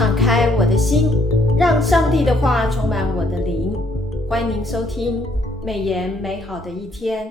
敞开我的心，让上帝的话充满我的灵。欢迎您收听美言美好的一天。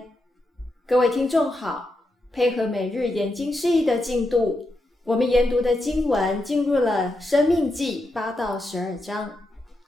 各位听众好，配合每日研经释义的进度，我们研读的经文进入了《生命记》八到十二章。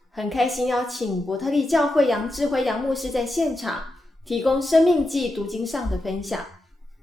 很开心邀请伯特利教会杨智辉杨牧师在现场提供《生命记》读经上的分享。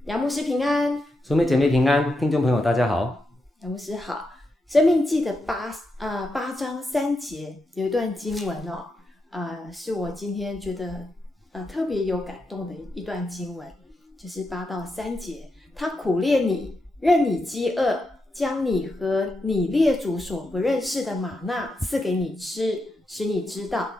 杨牧师平安，兄妹姐妹平安，听众朋友大家好，杨牧师好。《申命记》的八啊、呃、八章三节有一段经文哦，啊、呃，是我今天觉得呃特别有感动的一段经文，就是八到三节，他苦练你，任你饥饿，将你和你列祖所不认识的玛纳赐给你吃，使你知道。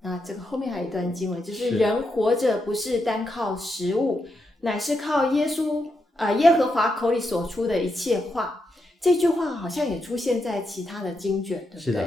那这个后面还有一段经文，就是人活着不是单靠食物，乃是靠耶稣啊、呃、耶和华口里所出的一切话。这句话好像也出现在其他的经卷，对不对？是的。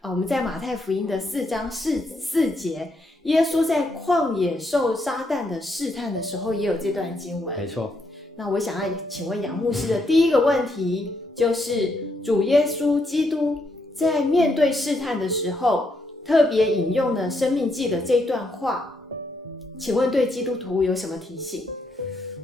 啊，我们在马太福音的四章四四节，耶稣在旷野受撒旦的试探的时候，也有这段经文。没错。那我想要请问杨牧师的第一个问题，就是主耶稣基督在面对试探的时候，特别引用了《生命记》的这一段话，请问对基督徒有什么提醒？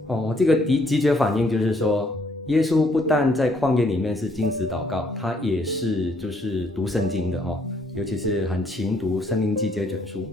哦，这个第直觉反应就是说。耶稣不但在旷野里面是禁食祷告，他也是就是读圣经的哦，尤其是很勤读《申命记》这卷书。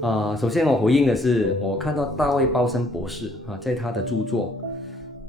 啊、首先我回应的是，我看到大卫鲍森博士啊，在他的著作《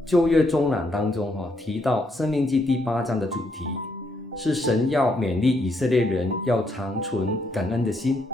旧约中览》当中哈、提到《生命记》第八章的主题是神要勉励以色列人要长存感恩的心，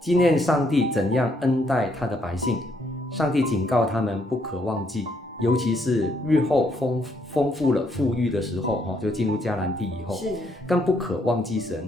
纪念上帝怎样恩待他的百姓。上帝警告他们不可忘记。尤其是日后丰丰富了富裕的时候，哈，就进入迦南地以后，是更不可忘记神。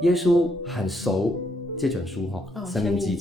耶稣很熟这本书，哈、哦，《生命记》。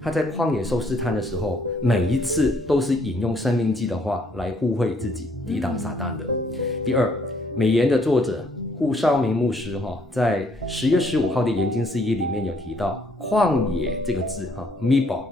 他在旷野受试探的时候，每一次都是引用《生命记》的话来护卫自己，抵挡撒旦的。嗯、第二，美言的作者顾少明牧师，哈，在十月十五号的研经释义里面有提到“旷野”这个字，哈，midbar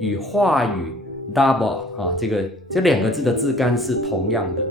与话语。Double 啊，这个这两个字的字干是同样的。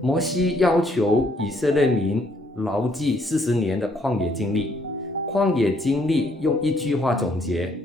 摩西要求以色列民牢记四十年的旷野经历，旷野经历用一句话总结，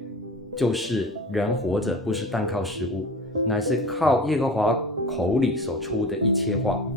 就是人活着不是单靠食物，乃是靠耶和华口里所出的一切话。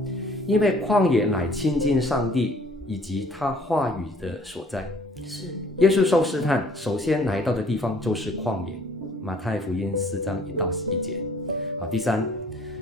因为旷野乃亲近上帝以及他话语的所在。是。耶稣受试探，首先来到的地方就是旷野。马太福音四章一到十一节。好，第三，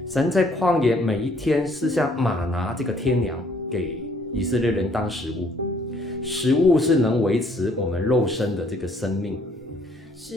神在旷野每一天是像马拿这个天粮给以色列人当食物，食物是能维持我们肉身的这个生命，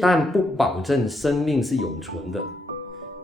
但不保证生命是永存的。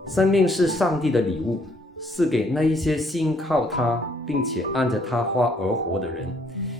生命是上帝的礼物，是给那一些信靠他并且按着他话而活的人。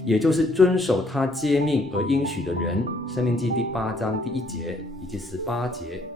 也就是遵守他诫命而应许的人，《生命记》第八章第一节以及十八节，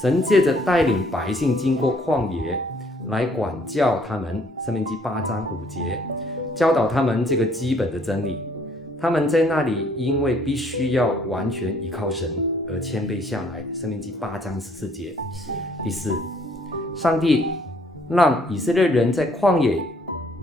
神借着带领百姓经过旷野来管教他们，《生命记》八章五节，教导他们这个基本的真理。他们在那里因为必须要完全依靠神而谦卑下来，《生命记》八章十四节。第四，上帝让以色列人在旷野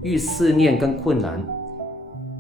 遇试炼跟困难。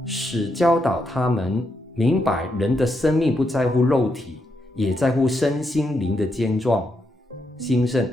使教导他们明白，人的生命不在乎肉体，也在乎身心灵的健壮兴盛。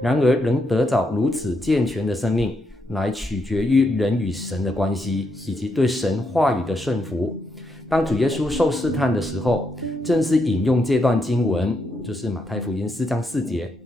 然而，能得着如此健全的生命，来取决于人与神的关系，以及对神话语的顺服。当主耶稣受试探的时候，正是引用这段经文，就是马太福音四章四节。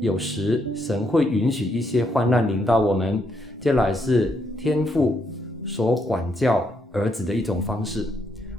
有时神会允许一些患难临到我们，这乃是天父所管教。儿子的一种方式，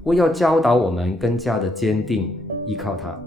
为要教导我们更加的坚定依靠他，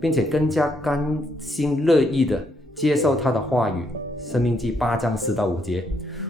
并且更加甘心乐意的接受他的话语。生命记八章四到五节，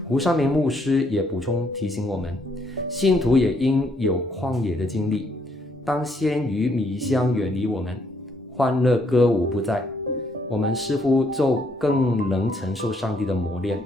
胡绍明牧师也补充提醒我们，信徒也应有旷野的经历。当鲜鱼米香远离我们，欢乐歌舞不在，我们似乎就更能承受上帝的磨练。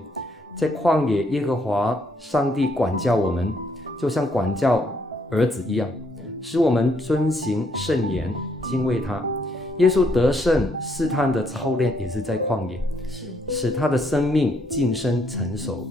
在旷野，耶和华上帝管教我们。就像管教儿子一样，使我们遵行圣言，敬畏他。耶稣得胜试探的操练也是在旷野，是使他的生命晋升成熟，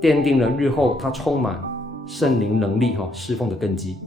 奠定了日后他充满圣灵能力哈侍奉的根基。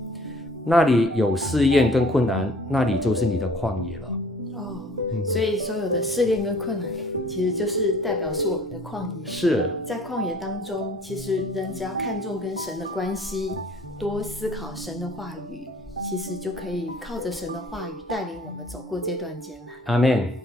那里有试验跟困难，那里就是你的旷野了。哦，所以所有的试炼跟困难，其实就是代表是我们的旷野。是，在旷野当中，其实人只要看重跟神的关系，多思考神的话语，其实就可以靠着神的话语带领我们走过这段艰难。阿门。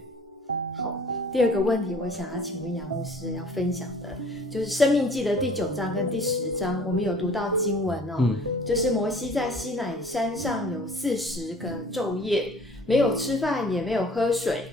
好，第二个问题，我想要请问杨牧师要分享的，就是《生命记》的第九章跟第十章，我们有读到经文哦，嗯、就是摩西在西乃山上有四十个昼夜，没有吃饭，也没有喝水。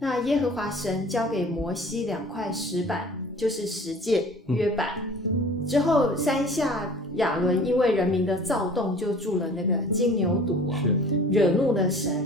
那耶和华神交给摩西两块石板，就是十诫约板。嗯、之后山下亚伦因为人民的躁动，就住了那个金牛犊，是惹怒了神。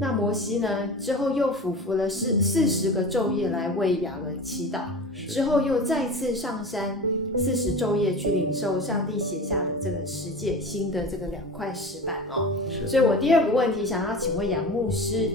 那摩西呢？之后又俯伏了四四十个昼夜来为亚伦祈祷，之后又再次上山四十昼夜去领受上帝写下的这个十诫，新的这个两块石板哦。所以我第二个问题想要请问杨牧师：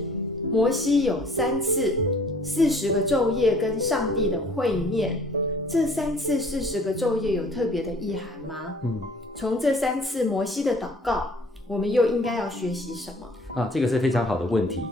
摩西有三次四十个昼夜跟上帝的会面，这三次四十个昼夜有特别的意涵吗？嗯，从这三次摩西的祷告，我们又应该要学习什么？啊，这个是非常好的问题。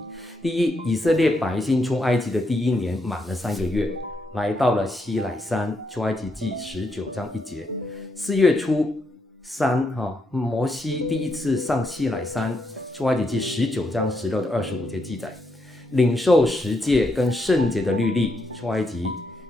第一，以色列百姓出埃及的第一年满了三个月，来到了西乃山。出埃及记十九章一节，四月初三，哈，摩西第一次上西乃山。出埃及记十九章十六到二十五节记载，领受十诫跟圣洁的律例。出埃及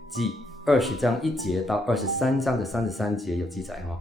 记二十章一节到二十三章的三十三节有记载，哈。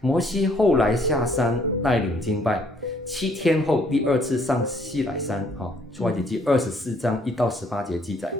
摩西后来下山带领敬拜，七天后第二次上西来山，哈，出埃及记二十四章一到十八节记载，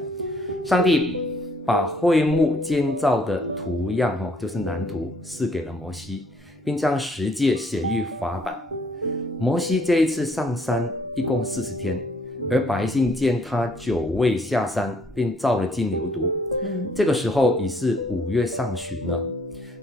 上帝把会幕建造的图样，哈，就是蓝图赐给了摩西，并将十诫写于法版。摩西这一次上山一共四十天，而百姓见他久未下山，便造了金牛犊。嗯，这个时候已是五月上旬了。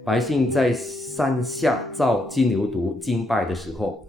百姓在山下造金牛犊敬拜的时候，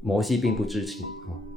摩西并不知情。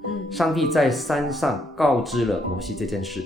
嗯，上帝在山上告知了摩西这件事，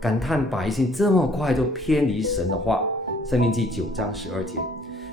感叹百姓这么快就偏离神的话。生命记九章十二节，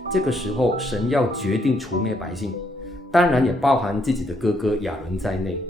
这个时候神要决定除灭百姓，当然也包含自己的哥哥亚伦在内。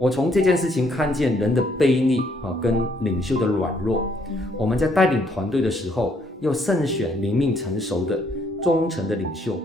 我从这件事情看见人的卑劣啊，跟领袖的软弱。我们在带领团队的时候，要慎选灵命成熟的。忠诚的领袖。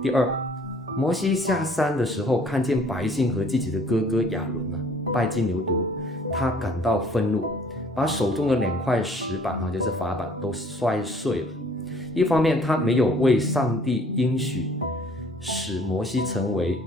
第二，摩西下山的时候，看见百姓和自己的哥哥亚伦啊拜金牛犊，他感到愤怒，把手中的两块石板啊，就是法板，都摔碎了。一方面，他没有为上帝应许使摩西成为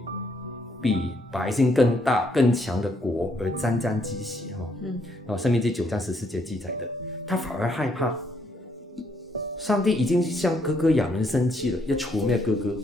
比百姓更大更强的国而沾沾自喜哈。嗯。然后，生命记九章十四节记载的，他反而害怕。上帝已经向哥哥亚伦生气了，要除灭哥哥。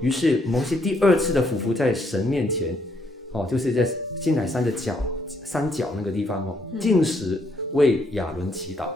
于是摩西第二次的俯伏在神面前，哦，就是在西乃山的角山脚那个地方哦，进食为亚伦祈祷。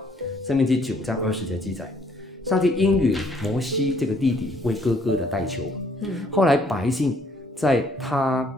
生命记九章二十节记载，上帝应允摩西这个弟弟为哥哥的代求。嗯，后来百姓在他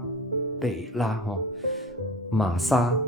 北拉哈玛莎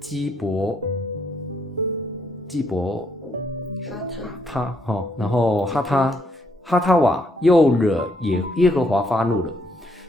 基伯基伯。哈他，他哈，然后哈他哈他瓦又惹耶耶和华发怒了。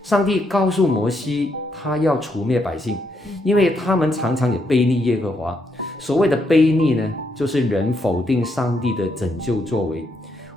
上帝告诉摩西，他要除灭百姓，因为他们常常也背逆耶和华。所谓的背逆呢，就是人否定上帝的拯救作为，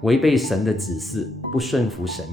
违背神的指示，不顺服神，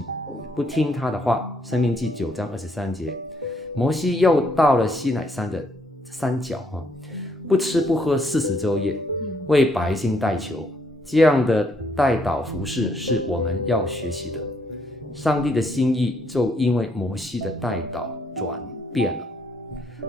不听他的话。生命记九章二十三节，摩西又到了西乃山的山脚哈，不吃不喝四十昼夜，为百姓代求。这样的代祷服饰是我们要学习的。上帝的心意就因为摩西的代祷转变了，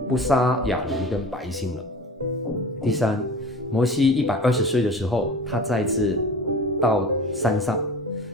不杀亚伦跟百姓了。第三，摩西一百二十岁的时候，他再次到山上，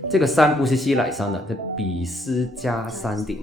这个山不是西来山的，是比斯加山顶，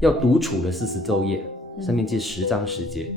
要独处了四十昼夜。生命记十章十节，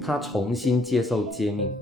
他重新接受诫命。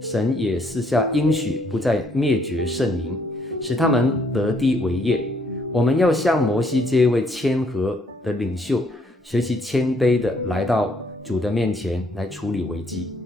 神也赐下应许，不再灭绝圣民，使他们得地为业。我们要向摩西这位谦和的领袖学习谦卑的来到主的面前来处理危机。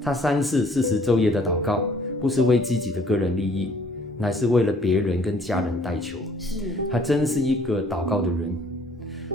他三次四十昼夜的祷告，不是为自己的个人利益，乃是为了别人跟家人代求。是，他真是一个祷告的人。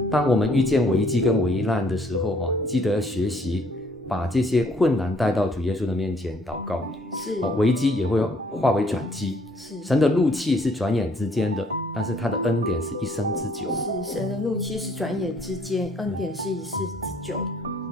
当我们遇见危机跟危难的时候，哈，记得学习把这些困难带到主耶稣的面前祷告。是，危机也会化为转机。是，神的怒气是转眼之间的，但是他的恩典是一生之久。是，神的怒气是转眼之间，恩典是一世之久。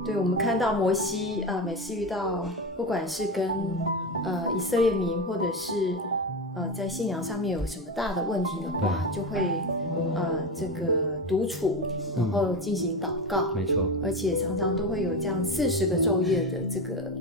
对，我们看到摩西，呃，每次遇到不管是跟呃以色列民，或者是呃在信仰上面有什么大的问题的话，就会呃这个独处，然后进行祷告。没错。而且常常都会有这样四十个昼夜的这个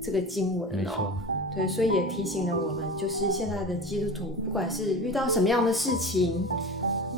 这个经文哦。没错。对，所以也提醒了我们，就是现在的基督徒，不管是遇到什么样的事情。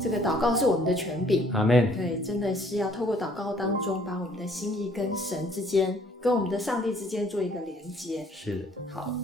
这个祷告是我们的权柄，阿门。对，真的是要透过祷告当中，把我们的心意跟神之间，跟我们的上帝之间做一个连接。是的。好，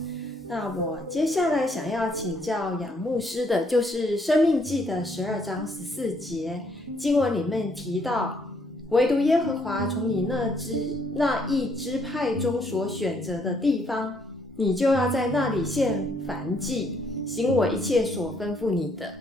那我接下来想要请教杨牧师的，就是《生命记》的十二章十四节经文里面提到，唯独耶和华从你那支那一支派中所选择的地方，你就要在那里献燔祭，行我一切所吩咐你的。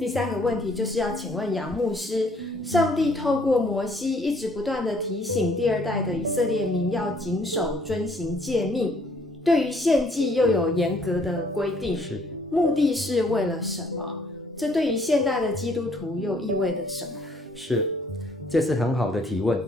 第三个问题就是要请问杨牧师，上帝透过摩西一直不断的提醒第二代的以色列民要谨守遵行诫命，对于献祭又有严格的规定，是目的是为了什么？这对于现代的基督徒又意味着什么？是，这是很好的提问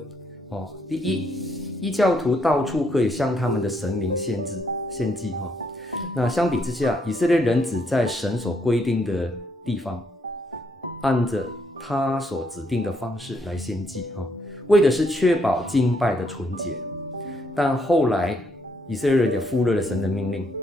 哦。第一，异教徒到处可以向他们的神明献祭，献祭哈。那相比之下，以色列人只在神所规定的地方。按着他所指定的方式来献祭，哈，为的是确保敬拜的纯洁。但后来以色列人也忽略了神的命令，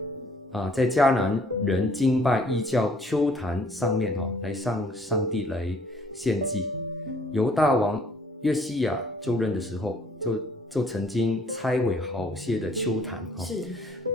啊，在迦南人敬拜异教丘坛上面，哈，来上上帝来献祭。犹大王约西亚就任的时候，就就曾经拆毁好些的丘坛，哈，是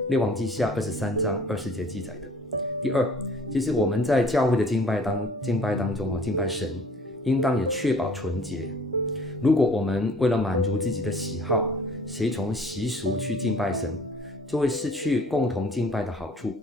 列王记下二十三章二十节记载的。第二。其实我们在教会的敬拜当敬拜当中，敬拜神，应当也确保纯洁。如果我们为了满足自己的喜好，随从习俗去敬拜神，就会失去共同敬拜的好处。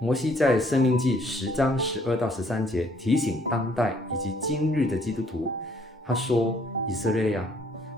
摩西在《申命记》十章十二到十三节提醒当代以及今日的基督徒，他说：“以色列呀，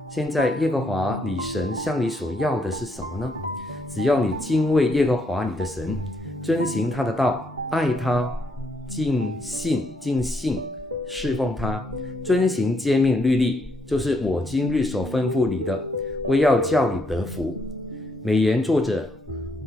现在耶和华你神向你所要的是什么呢？只要你敬畏耶和华你的神，遵行他的道。”爱他，尽心尽性侍奉他，遵行诫命律例，就是我今日所吩咐你的，为要叫你得福。美言作者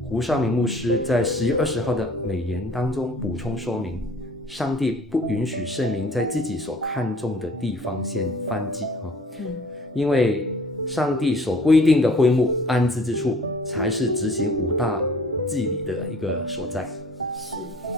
胡绍明牧师在十月二十号的美言当中补充说明：上帝不允许圣民在自己所看重的地方先翻祭啊，因为上帝所规定的会幕安置之处，才是执行五大祭礼的一个所在。是。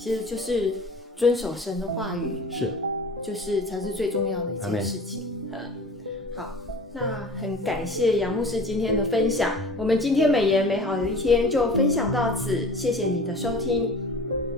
其实就是遵守神的话语，是，就是才是最重要的一件事情。嗯，好，那很感谢杨牧师今天的分享。我们今天美言美好的一天就分享到此，谢谢你的收听。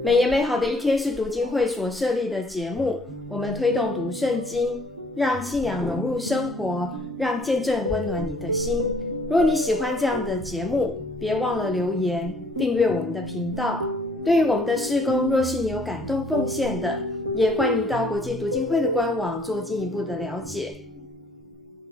美言美好的一天是读经会所设立的节目，我们推动读圣经，让信仰融入生活，让见证温暖你的心。如果你喜欢这样的节目，别忘了留言订阅我们的频道。对于我们的施工，若是你有感动奉献的，也欢迎到国际读经会的官网做进一步的了解。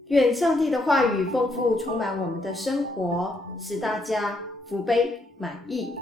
愿上帝的话语丰富充满我们的生活，使大家福杯满溢。